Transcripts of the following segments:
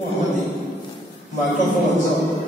我的麦克风之后，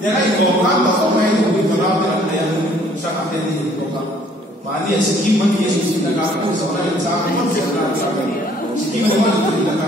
原来我刚到后面，我们那边的人上那边的人多嘛，嘛你也是基本的也是那个，不少那个脏，不少那个脏的，基本嘛就是那个。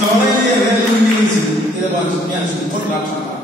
找那些人，你你你，你那个面子不拉出来。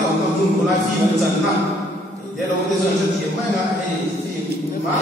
cái ông còn dùng của lai phim được dần ha thế đâu bây giờ rất hiếm mấy là ấy thì má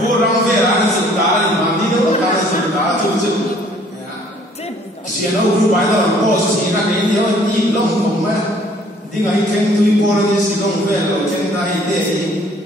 vua rong về là anh dùng đá thì mà đi đâu ta dùng đá chung chung xin đâu vua bài đâu có xin ra đến nhớ đi lông không mà. Đi ngay khen tôi bỏ ra đi xin lông về rồi khen ta đi để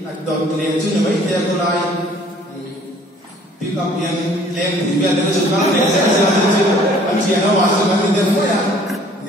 anh đọc liền như vậy thì cô lai pick up liền liền thì bây giờ chúng ta liền sẽ sẽ sẽ anh chị nó hoàn thành cái điều đó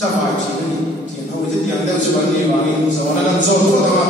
chả phải chỉ cái gì tiền thôi thì tiền đang chụp ảnh đi vào đi sau đó đang chụp thôi mà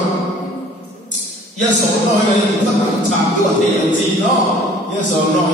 yên số nói là tất cả chạm cái vấn đề là gì đó yên số nói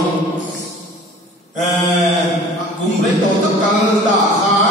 cùng lấy tổ tất cả đã khá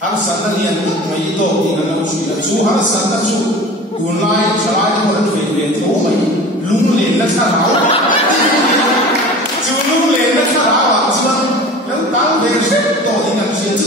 hắn sẵn đã liền tất mấy tổ thì là nó chỉ là chú hắn sẵn đã chú cuốn lai trả lại cho hắn về về thố mấy lúng liền là sao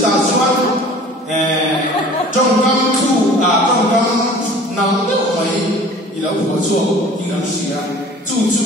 Aswan tɔnkam tu a tɔnkam nam bɛ kɔn ye yɛlɛ wɔ tɔ yina sira tutu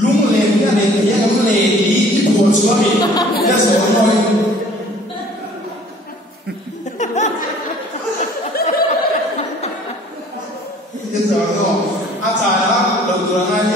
lumu lɛ yina lɛ yɛlɛ mu lɛ yi wɔ tɔ mi yɛ sɔrɔ nɔ ye. yɛ sɔrɔ nɔ ata ara dɔgɔtɔrɔ n'an.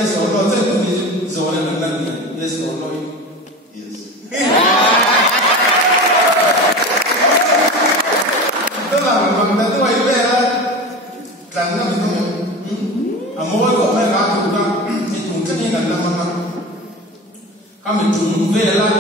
Nouvelle-Lac,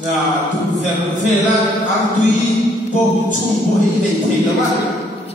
Nouvelle-Lac, Antui, Pochum, Bohile, Taylor,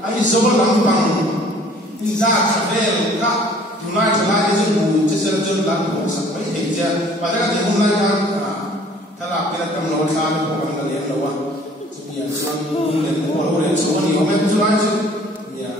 aí sobre lá no pano, Isaac, Savel, Cá, United lá, eles vão, terceira de lá, Poça, mas tem que ser, mas é que tem um lá, tá lá, pela cama, não sabe, por causa da lei, não é? Ya, selalu mungkin orang orang semua ni, orang yang tuan tu, ya,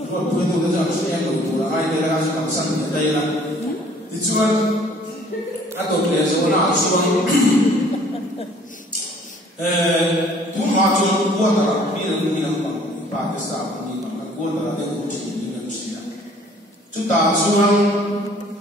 orang tuan tu kerja mesti yang tu, orang lain dia rasa macam sana, dia lah. Itu kan, a Adotează un alt somn. Cumvatul cuotara, bine lumina în partea sa, în cuotara de orice lumină nu știa. Tuta sunan,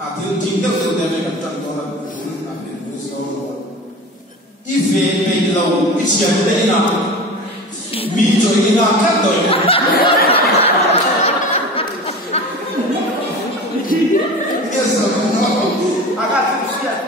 atât timp de când de mega tantora, jurul a venit la urmă. Ife pe la urmă, ici am de ina, mijoi ina, cantoia.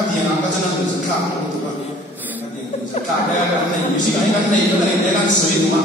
nabiyan ang kacanan sa ka ko to ba nabiyan sa ka da ga ne yusi ai kan ne to ne da sai kuma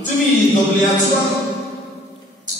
tumi doble atwa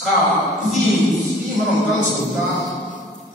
ka theme theme ma kan so ka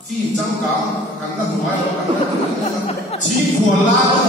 theme tang ka kan na ma yo kan na chi ko la ko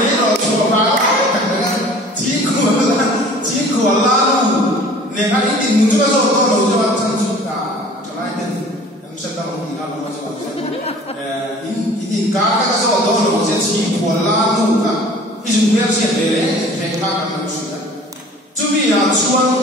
ne ro so ba chi ko la chi ko la ne ga idi mu to ba so to lo to ba tang so ka tra ne kan sa ta ro ni la lo ý ý định cả cái đó rồi sẽ chỉ của la luôn cả ý chúng ta sẽ về đấy hay khác cả một chuyện chú vì là chuan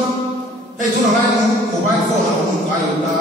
hay chú là ngay mobile phone là một cái là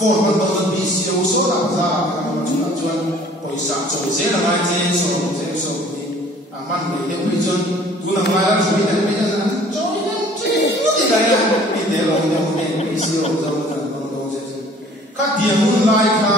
phone mà tôi bị siêu số là ra là một chú là chuan hồi sáng chỗ dễ là ngay dễ số dễ số thì à man để cái bây giờ chú là ngay là chú bị này bây giờ là cho nên chỉ có gì đây là bị để lòng nhau mình bị siêu rồi là nó nó dễ các điểm muốn lại khá chỉ có làm một biển là đủ cả cái sống rụt về so khi bu bu là tiền cho hai đi nghe cả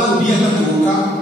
mandato via da Luca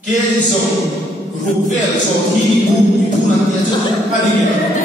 che sono ruvero, sono chini buoni, durante la giornata, ma di che?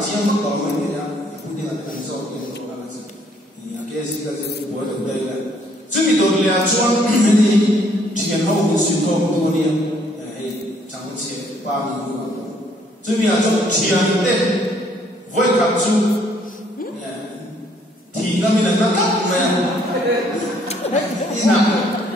Siamo sila te bo ta dai la chu mi dor le a chuan ni thian ho ni sin thong tu ni ai chang che pa mi ku chu mi a chu thian te voi ka chu thì nó mình là nó tắt mà nào,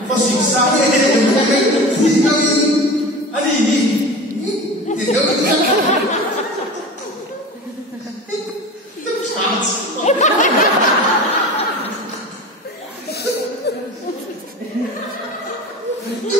có sự sáng ấy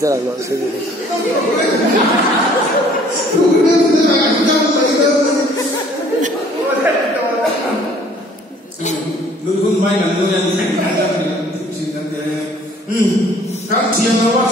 güzel abi onu seviyorum. 눈 많이 안 노래하니 생각나는 음, 깜짝이 야.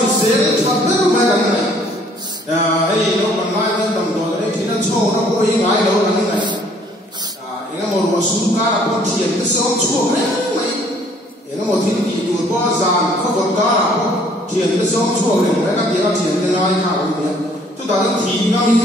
Đi khảo cái nhé chúng ta nó thì ngâm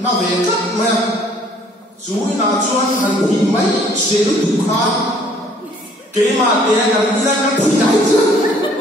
nó về cắt mà chú na chuan han hi mai se lu tu kha ke ma te ga ni cái ka thi dai chu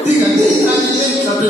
ti ga ti na ni ye ka be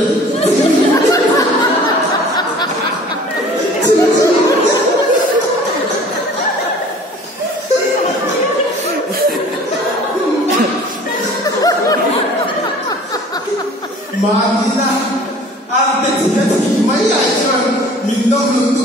ma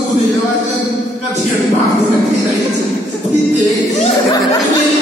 do milhão, cadê a Madonna? Ninguém. Ninguém que nada.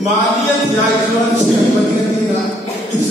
Maria Tiago Tiago Tiago Tiago Tiago Tiago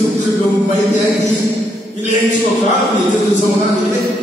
Tiago Tiago Tiago Tiago Tiago Tiago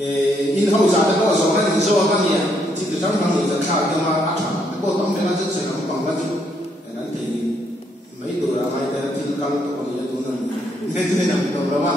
in hậu giả đó có số cái số cái nhà thì từ trong hàng người khảo cho mà áp dụng cái bộ tổng phải là rất sẽ không bằng cái nên thì mấy đồ là hai cái thì căn của người tôi nên nên thế nào đó là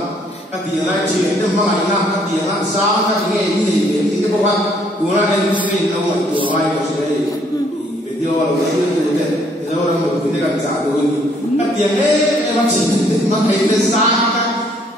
các tiền lại chuyện đó mà ngày nào các tiền lại sao các nghe như này đến thì cái bộ phận của nó nên cái đâu mà của hai cái sự này về điều là cái điều này thì đó là một cái cái giả đối các tiền đấy em mà chỉ mà thấy nó sao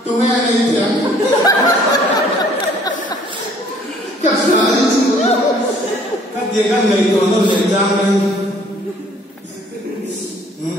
tôi nghe này thì các llegan y todos les llaman.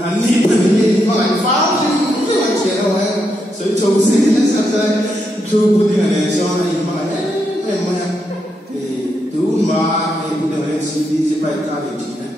Anh đi bình yên có lại phá chứ, Không biết là chuyện đâu em. Sự trùng sinh là sao thế? Chú bố đi ở đây cho anh mà lại, Em mà. Thì tú mà Em bố đi ở đây xin đi Chứ bài ta để chỉ này.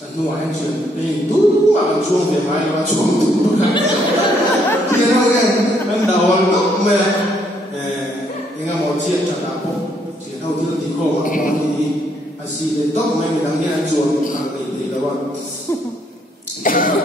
Anh nói anh chuyện Em tú mà chuông về hai Và chuông tú mà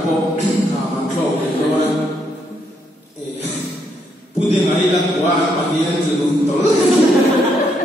bộ à mình khổ thì nó mai la kwa ma ni an tu tol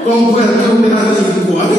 kong per ke u qua ni kwa ni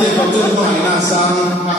de ko tu ma na sang ha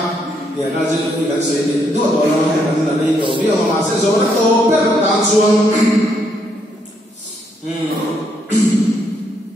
ya na je ni kan se ni do do la ma na ni to bi ma se so na to per ta chuan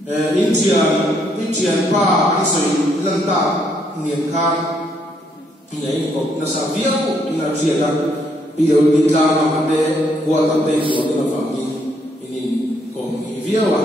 eh india india, pa ai so lan ta niệm kha nhảy ko na sa via ko ina ria la bi o ni la ma de kwa ta de ko na fa mi viewa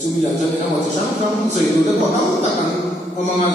chúng ya cho nên một sáng sáng rồi tôi đã có áo ta cần có mang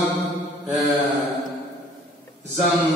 rằng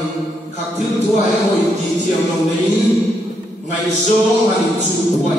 khắc thiếu thua hay hồi đi theo lòng đấy ngày số hay chủ quay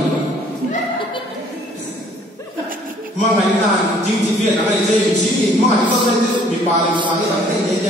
mà ngày nào chính thì việc là ngày dây chỉ vì mà ngày có nên bị bà lên mà cái thằng này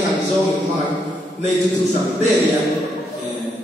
này thì tôi sợ để đi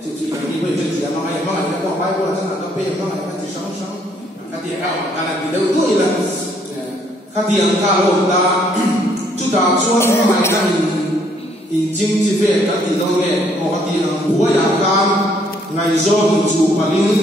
chú chỉ phải đi với chú chỉ mà ngày mà ngày nó qua bài qua thế nào nó bây mà ngày thì sáng sáng kati ka kana ti deu tu ila kati ang ka lo ta chu ta chuan ma mai na in in jing chi ve ka ti lo nge mo kati ang bua ya ka ngai zo ni chu palin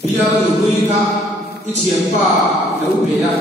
bia lu lui ka i chien pa lo pe ya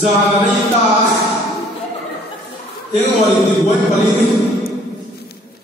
za na ni ta eng mo ni ti bua palin Ele não vai dizer, vai para ele.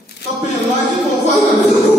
Está pelado e não vai.